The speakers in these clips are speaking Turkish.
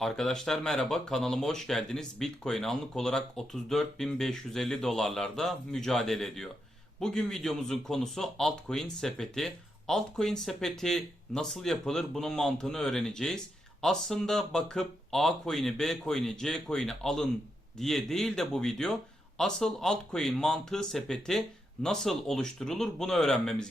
Arkadaşlar merhaba kanalıma hoş geldiniz. Bitcoin anlık olarak 34.550 dolarlarda mücadele ediyor. Bugün videomuzun konusu altcoin sepeti. Altcoin sepeti nasıl yapılır bunun mantığını öğreneceğiz. Aslında bakıp A coin'i, B coin'i, C coin'i alın diye değil de bu video asıl altcoin mantığı sepeti nasıl oluşturulur bunu öğrenmemiz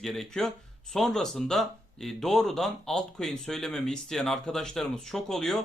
gerekiyor. Sonrasında e, doğrudan altcoin söylememi isteyen arkadaşlarımız çok oluyor.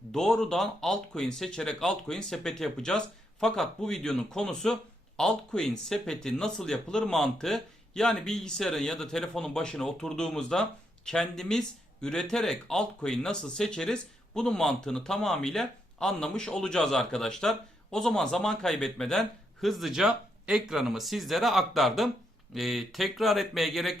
Doğrudan altcoin seçerek altcoin sepeti yapacağız. Fakat bu videonun konusu altcoin sepeti nasıl yapılır mantığı. Yani bilgisayarın ya da telefonun başına oturduğumuzda kendimiz üreterek altcoin nasıl seçeriz bunun mantığını tamamıyla anlamış olacağız arkadaşlar. O zaman zaman kaybetmeden hızlıca ekranımı sizlere aktardım. Ee, tekrar etmeye gerek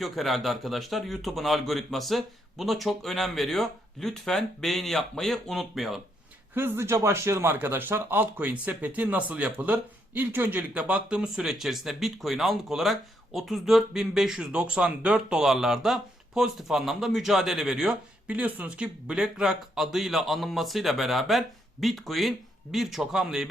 yok herhalde arkadaşlar. YouTube'un algoritması buna çok önem veriyor. Lütfen beğeni yapmayı unutmayalım. Hızlıca başlayalım arkadaşlar. Altcoin sepeti nasıl yapılır? İlk öncelikle baktığımız süreç içerisinde Bitcoin anlık olarak 34.594 dolarlarda pozitif anlamda mücadele veriyor. Biliyorsunuz ki BlackRock adıyla anılmasıyla beraber Bitcoin birçok hamleyi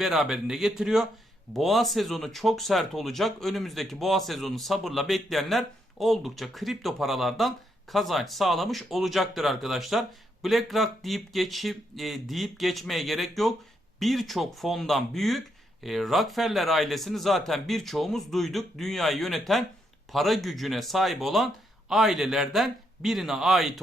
beraberinde getiriyor. Boğa sezonu çok sert olacak. Önümüzdeki boğa sezonu sabırla bekleyenler oldukça kripto paralardan kazanç sağlamış olacaktır arkadaşlar. BlackRock deyip geçip e, deyip geçmeye gerek yok. Birçok fondan büyük e, Rockefeller ailesini zaten birçoğumuz duyduk. Dünyayı yöneten para gücüne sahip olan ailelerden birine ait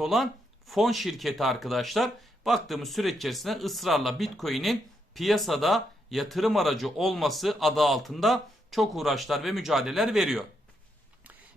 olan fon şirketi arkadaşlar. Baktığımız süreç içerisinde ısrarla Bitcoin'in piyasada yatırım aracı olması adı altında çok uğraşlar ve mücadeleler veriyor.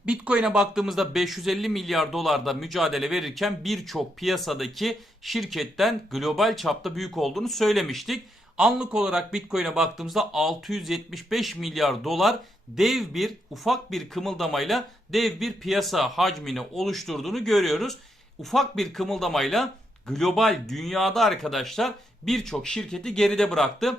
Bitcoin'e baktığımızda 550 milyar dolarda mücadele verirken birçok piyasadaki şirketten global çapta büyük olduğunu söylemiştik. Anlık olarak Bitcoin'e baktığımızda 675 milyar dolar dev bir ufak bir kımıldamayla dev bir piyasa hacmini oluşturduğunu görüyoruz. Ufak bir kımıldamayla global dünyada arkadaşlar birçok şirketi geride bıraktı.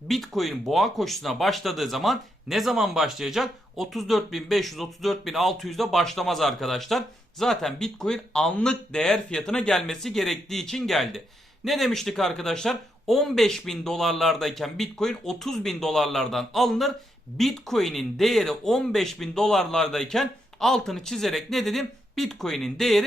Bitcoin boğa koşusuna başladığı zaman ne zaman başlayacak? 34.500-34.600'da başlamaz arkadaşlar. Zaten Bitcoin anlık değer fiyatına gelmesi gerektiği için geldi. Ne demiştik arkadaşlar? 15.000 dolarlardayken Bitcoin 30.000 dolarlardan alınır. Bitcoin'in değeri 15.000 dolarlardayken altını çizerek ne dedim? Bitcoin'in değeri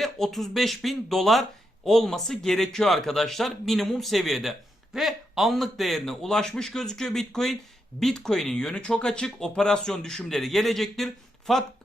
35.000 dolar olması gerekiyor arkadaşlar minimum seviyede. Ve anlık değerine ulaşmış gözüküyor Bitcoin. Bitcoin'in yönü çok açık. Operasyon düşümleri gelecektir.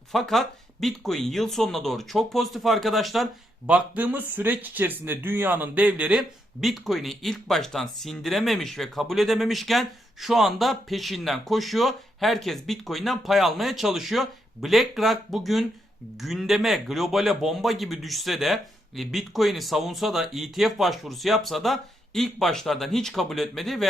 Fakat Bitcoin yıl sonuna doğru çok pozitif arkadaşlar. Baktığımız süreç içerisinde dünyanın devleri Bitcoin'i ilk baştan sindirememiş ve kabul edememişken şu anda peşinden koşuyor. Herkes Bitcoin'den pay almaya çalışıyor. BlackRock bugün gündeme globale bomba gibi düşse de e, Bitcoin'i savunsa da ETF başvurusu yapsa da ilk başlardan hiç kabul etmedi ve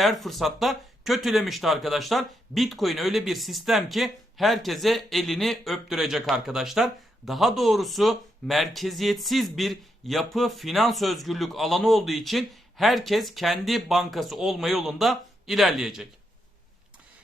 her fırsatta kötülemişti arkadaşlar. Bitcoin öyle bir sistem ki herkese elini öptürecek arkadaşlar. Daha doğrusu merkeziyetsiz bir yapı finans özgürlük alanı olduğu için herkes kendi bankası olma yolunda ilerleyecek.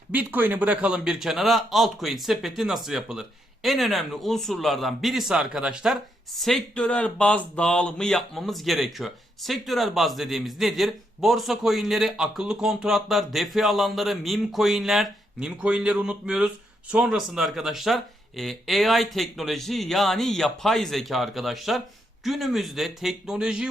Bitcoin'i bırakalım bir kenara. Altcoin sepeti nasıl yapılır? En önemli unsurlardan birisi arkadaşlar sektörel baz dağılımı yapmamız gerekiyor. Sektörel baz dediğimiz nedir? Borsa coinleri, akıllı kontratlar, defi alanları, meme coinler, meme coinleri unutmuyoruz. Sonrasında arkadaşlar e, AI teknoloji yani yapay zeka arkadaşlar. Günümüzde teknolojiye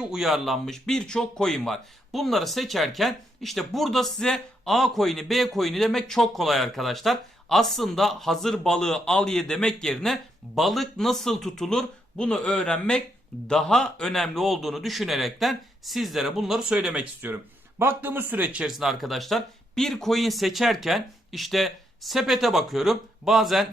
uyarlanmış birçok coin var. Bunları seçerken işte burada size A coin'i B coin'i demek çok kolay arkadaşlar. Aslında hazır balığı al ye demek yerine balık nasıl tutulur bunu öğrenmek daha önemli olduğunu düşünerekten sizlere bunları söylemek istiyorum. Baktığımız süreç içerisinde arkadaşlar bir coin seçerken işte sepete bakıyorum. Bazen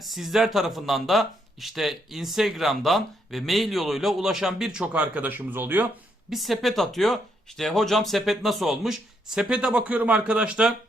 sizler tarafından da işte Instagram'dan ve mail yoluyla ulaşan birçok arkadaşımız oluyor. Bir sepet atıyor. İşte hocam sepet nasıl olmuş? Sepete bakıyorum arkadaşlar.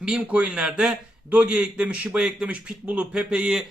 Meme coinlerde Doge eklemiş, Shiba eklemiş, Pitbull'u, Pepe'yi,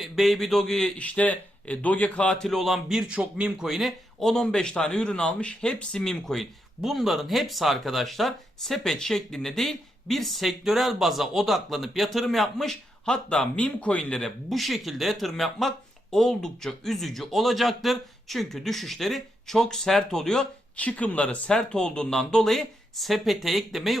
Baby Doge'yi işte e, Doge katili olan birçok meme coin'i 10-15 tane ürün almış. Hepsi meme coin. Bunların hepsi arkadaşlar sepet şeklinde değil bir sektörel baza odaklanıp yatırım yapmış. Hatta meme coin'lere bu şekilde yatırım yapmak oldukça üzücü olacaktır. Çünkü düşüşleri çok sert oluyor. Çıkımları sert olduğundan dolayı sepete eklemeyi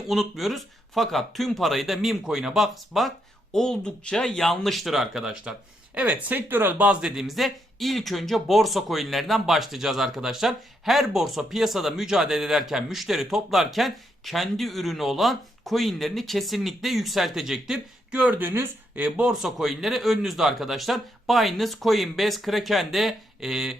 unutmuyoruz. Fakat tüm parayı da meme coin'e bak, bak oldukça yanlıştır arkadaşlar. Evet sektörel baz dediğimizde ilk önce borsa coinlerinden başlayacağız arkadaşlar. Her borsa piyasada mücadele ederken, müşteri toplarken kendi ürünü olan coinlerini kesinlikle yükseltecektir. Gördüğünüz e, borsa coinleri önünüzde arkadaşlar. Binance, Coinbase, Kraken'de, e,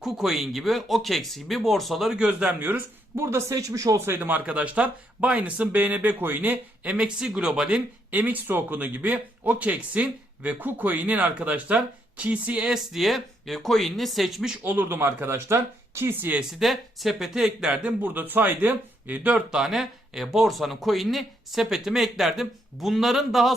KuCoin gibi, OKEX gibi borsaları gözlemliyoruz. Burada seçmiş olsaydım arkadaşlar Binance'ın BNB coin'i, MXC Global'in MX token'ı gibi OKEX'in ve KuCoin'in arkadaşlar KCS diye e, coin'ini seçmiş olurdum arkadaşlar. KCS'i de sepete eklerdim. Burada saydığım e, 4 tane e, borsanın coin'ini sepetime eklerdim. Bunların daha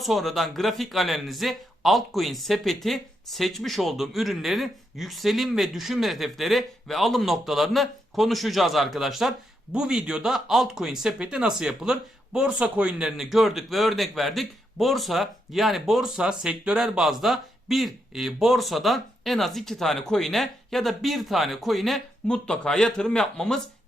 sonradan grafik analizi altcoin sepeti seçmiş olduğum ürünlerin yükselim ve düşüm hedefleri ve alım noktalarını konuşacağız arkadaşlar. Bu videoda altcoin sepeti nasıl yapılır? Borsa coinlerini gördük ve örnek verdik. Borsa yani borsa sektörel bazda bir e, borsadan en az iki tane coin'e ya da bir tane coin'e mutlaka yatırım yapmamız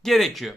gerekiyor.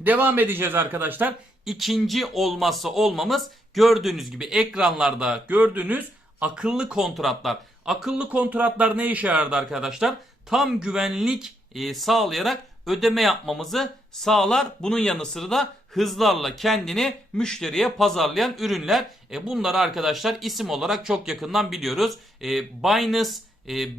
Devam edeceğiz arkadaşlar. İkinci olmazsa olmamız gördüğünüz gibi ekranlarda gördüğünüz akıllı kontratlar. Akıllı kontratlar ne işe yaradı arkadaşlar? Tam güvenlik e, sağlayarak ödeme yapmamızı sağlar. Bunun yanı sıra da hızlarla kendini müşteriye pazarlayan ürünler. E, bunları arkadaşlar isim olarak çok yakından biliyoruz. E, Binance, e,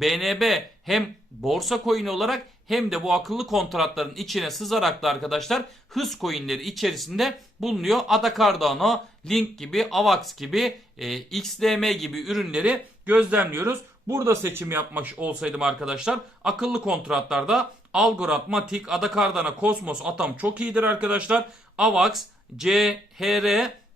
BNB hem borsa coin olarak hem de bu akıllı kontratların içine sızarak da arkadaşlar hız coinleri içerisinde bulunuyor. Ada Cardano, Link gibi, Avax gibi, e, XDM gibi ürünleri gözlemliyoruz. Burada seçim yapmış olsaydım arkadaşlar akıllı kontratlarda Algorand, Matic, Ada Cardano, Cosmos, Atom çok iyidir arkadaşlar. Avax, CHR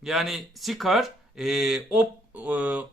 yani Sikar, e, Op, e,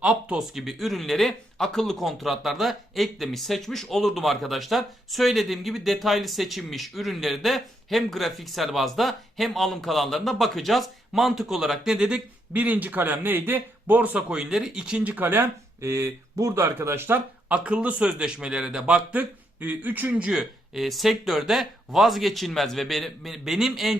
Aptos gibi ürünleri akıllı kontratlarda eklemiş seçmiş olurdum arkadaşlar. Söylediğim gibi detaylı seçilmiş ürünleri de hem grafiksel bazda hem alım kanallarında bakacağız. Mantık olarak ne dedik? Birinci kalem neydi? Borsa coinleri. İkinci kalem e, burada arkadaşlar akıllı sözleşmelere de baktık. E, üçüncü e, sektörde vazgeçilmez ve benim, benim en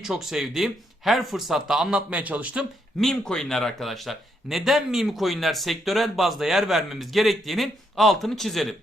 çok sevdiğim her fırsatta anlatmaya çalıştım meme coinler arkadaşlar. Neden meme coinler sektörel bazda yer vermemiz gerektiğinin altını çizelim.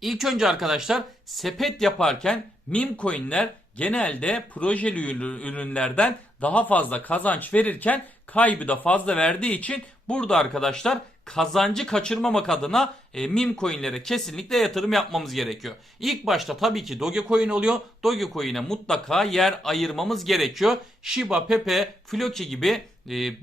İlk önce arkadaşlar sepet yaparken meme coinler genelde projeli ürünlerden daha fazla kazanç verirken kaybı da fazla verdiği için burada arkadaşlar kazancı kaçırmamak adına e, meme coinlere kesinlikle yatırım yapmamız gerekiyor. İlk başta tabii ki Dogecoin oluyor. Dogecoin'e mutlaka yer ayırmamız gerekiyor. Shiba, Pepe, Floki gibi e,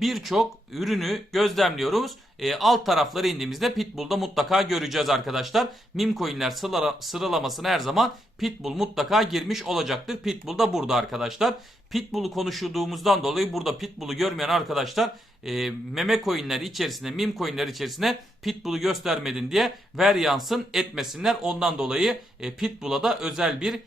birçok ürünü gözlemliyoruz. E, alt tarafları indiğimizde Pitbull'da mutlaka göreceğiz arkadaşlar. Meme coinler sıra, sıralamasına her zaman Pitbull mutlaka girmiş olacaktır. Pitbull da burada arkadaşlar. Pitbull'u konuştuğumuzdan dolayı burada Pitbull'u görmeyen arkadaşlar e, meme coinler içerisinde, meme coinler içerisinde Pitbull'u göstermedin diye ver yansın etmesinler. Ondan dolayı e, Pitbull'a da özel bir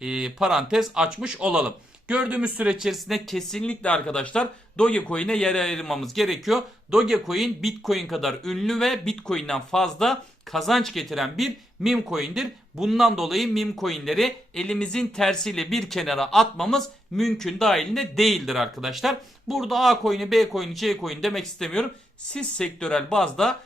e, parantez açmış olalım. Gördüğümüz süre içerisinde kesinlikle arkadaşlar Dogecoin'e yer ayırmamız gerekiyor. Dogecoin Bitcoin kadar ünlü ve Bitcoin'den fazla kazanç getiren bir meme coin'dir. Bundan dolayı meme coin'leri elimizin tersiyle bir kenara atmamız mümkün dahilinde değildir arkadaşlar. Burada A coin'i, B coin'i, C coin demek istemiyorum. Siz sektörel bazda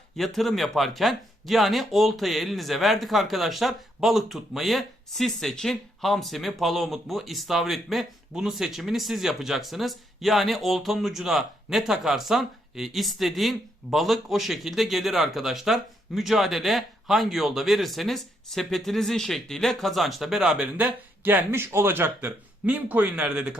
yatırım yaparken yani oltayı elinize verdik arkadaşlar. Balık tutmayı siz seçin. Hamsi mi, palamut mu, istavrit mi? Bunun seçimini siz yapacaksınız. Yani oltanın ucuna ne takarsan e, istediğin balık o şekilde gelir arkadaşlar. Mücadele hangi yolda verirseniz sepetinizin şekliyle kazançla beraberinde gelmiş olacaktır. Meme coinler dedik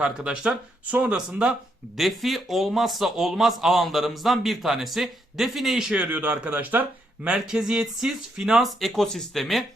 arkadaşlar. Sonrasında defi olmazsa olmaz alanlarımızdan bir tanesi. Defi ne işe yarıyordu arkadaşlar? Merkeziyetsiz finans ekosistemi.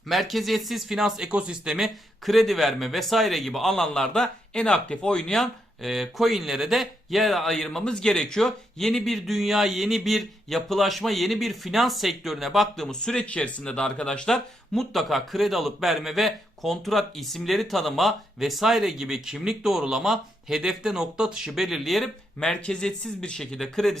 Merkeziyetsiz finans ekosistemi, kredi verme vesaire gibi alanlarda en aktif oynayan e, coinlere de yer ayırmamız gerekiyor. Yeni bir dünya, yeni bir yapılaşma, yeni bir finans sektörüne baktığımız süreç içerisinde de arkadaşlar mutlaka kredi alıp verme ve kontrat isimleri tanıma vesaire gibi kimlik doğrulama hedefte nokta atışı belirleyerek merkeziyetsiz bir şekilde kredi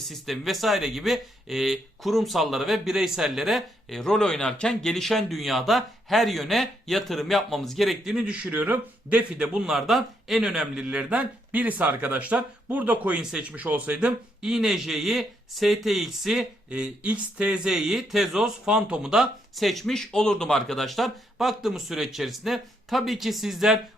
sistemi vesaire gibi e, kurumsallara ve bireysellere e, rol oynarken gelişen dünyada her yöne yatırım yapmamız gerektiğini düşünüyorum. DeFi de bunlardan en önemlilerinden birisi arkadaşlar. Burada coin seçmiş olsaydım INJ'yi, STX'i, e, XTZ'yi, Tezos, Phantom'u da seçmiş olurdum arkadaşlar. Baktığımız süreç içerisinde tabii ki sizler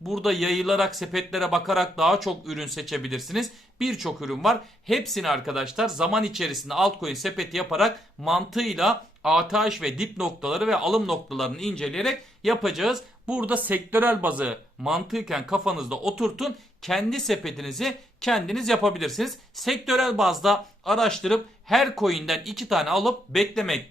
burada yayılarak sepetlere bakarak daha çok ürün seçebilirsiniz. Birçok ürün var. Hepsini arkadaşlar zaman içerisinde altcoin sepeti yaparak mantığıyla ATH ve dip noktaları ve alım noktalarını inceleyerek yapacağız. Burada sektörel bazı mantıken kafanızda oturtun. Kendi sepetinizi kendiniz yapabilirsiniz. Sektörel bazda araştırıp her coin'den iki tane alıp beklemek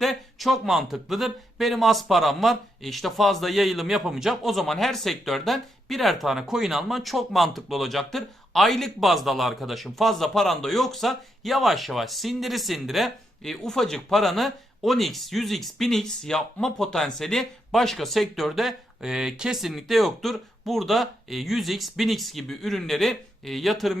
de çok mantıklıdır. Benim az param var. e işte fazla yayılım yapamayacağım. O zaman her sektörden birer tane coin alman çok mantıklı olacaktır. Aylık bazdalı arkadaşım fazla paran da yoksa yavaş yavaş sindire sindire e, ufacık paranı 10x, 100x, 1000x yapma potansiyeli başka sektörde e, kesinlikle yoktur. Burada e, 100x, 1000x gibi ürünleri e, yatırım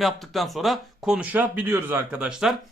yaptıktan sonra konuşabiliyoruz arkadaşlar.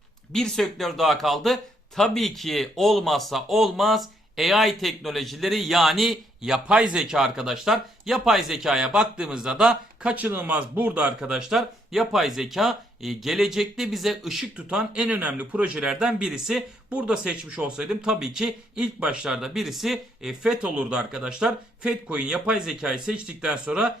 Bir sektör daha kaldı. Tabii ki olmazsa olmaz AI teknolojileri yani yapay zeka arkadaşlar. Yapay zekaya baktığımızda da kaçınılmaz burada arkadaşlar. Yapay zeka e, gelecekte bize ışık tutan en önemli projelerden birisi. Burada seçmiş olsaydım tabii ki ilk başlarda birisi e, FET olurdu arkadaşlar. FETcoin yapay zekayı seçtikten sonra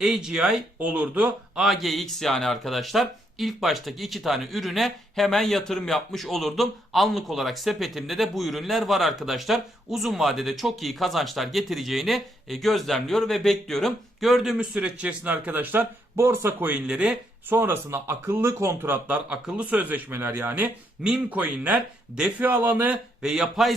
AGI olurdu. AGX yani arkadaşlar ilk baştaki iki tane ürüne hemen yatırım yapmış olurdum. Anlık olarak sepetimde de bu ürünler var arkadaşlar. Uzun vadede çok iyi kazançlar getireceğini e, gözlemliyor ve bekliyorum. Gördüğümüz süreç içerisinde arkadaşlar borsa coinleri sonrasında akıllı kontratlar, akıllı sözleşmeler yani meme coinler defi alanı ve yapay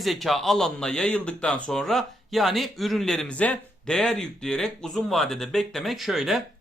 zeka alanına yayıldıktan sonra yani ürünlerimize değer yükleyerek uzun vadede beklemek şöyle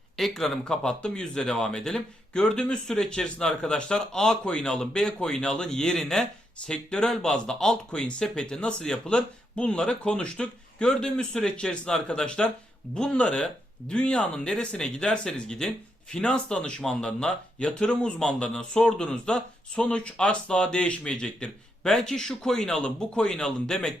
Ekranımı kapattım. Yüzle devam edelim. Gördüğümüz süreç içerisinde arkadaşlar A coin alın, B coin alın yerine sektörel bazda altcoin sepeti nasıl yapılır? Bunları konuştuk. Gördüğümüz süreç içerisinde arkadaşlar bunları dünyanın neresine giderseniz gidin finans danışmanlarına, yatırım uzmanlarına sorduğunuzda sonuç asla değişmeyecektir. Belki şu coin alın, bu coin alın demek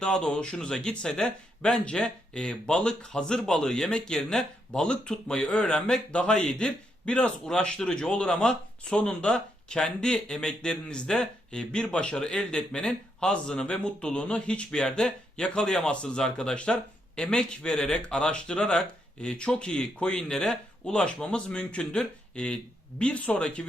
daha da hoşunuza gitse de bence e, balık, hazır balığı yemek yerine balık tutmayı öğrenmek daha iyidir. Biraz uğraştırıcı olur ama sonunda kendi emeklerinizde e, bir başarı elde etmenin hazzını ve mutluluğunu hiçbir yerde yakalayamazsınız arkadaşlar. Emek vererek, araştırarak e, çok iyi coinlere ulaşmamız mümkündür. E, bir sonraki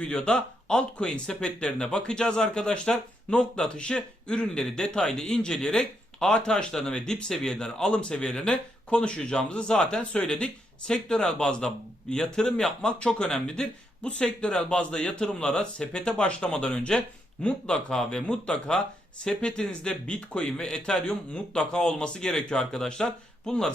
videoda altcoin sepetlerine bakacağız arkadaşlar. Nokta atışı ürünleri detaylı inceleyerek ATH'larını ve dip seviyelerini, alım seviyelerini konuşacağımızı zaten söyledik. Sektörel bazda yatırım yapmak çok önemlidir. Bu sektörel bazda yatırımlara sepete başlamadan önce mutlaka ve mutlaka sepetinizde Bitcoin ve Ethereum mutlaka olması gerekiyor arkadaşlar. Bunları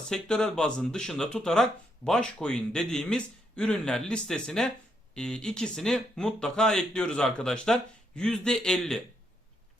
sektörel bazın dışında tutarak baş coin dediğimiz ürünler listesine e, ikisini mutlaka ekliyoruz arkadaşlar. %50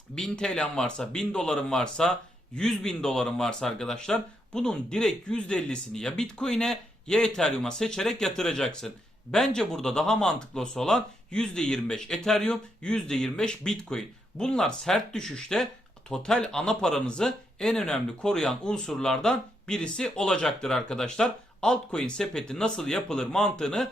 1000 TL'm varsa 1000 dolarım varsa 100 bin dolarım varsa arkadaşlar bunun direkt %50'sini ya Bitcoin'e ya Ethereum'a seçerek yatıracaksın. Bence burada daha mantıklısı olan %25 Ethereum, %25 Bitcoin. Bunlar sert düşüşte total ana paranızı en önemli koruyan unsurlardan birisi olacaktır arkadaşlar. Altcoin sepeti nasıl yapılır mantığını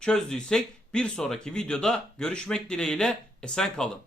çözdüysek bir sonraki videoda görüşmek dileğiyle esen kalın.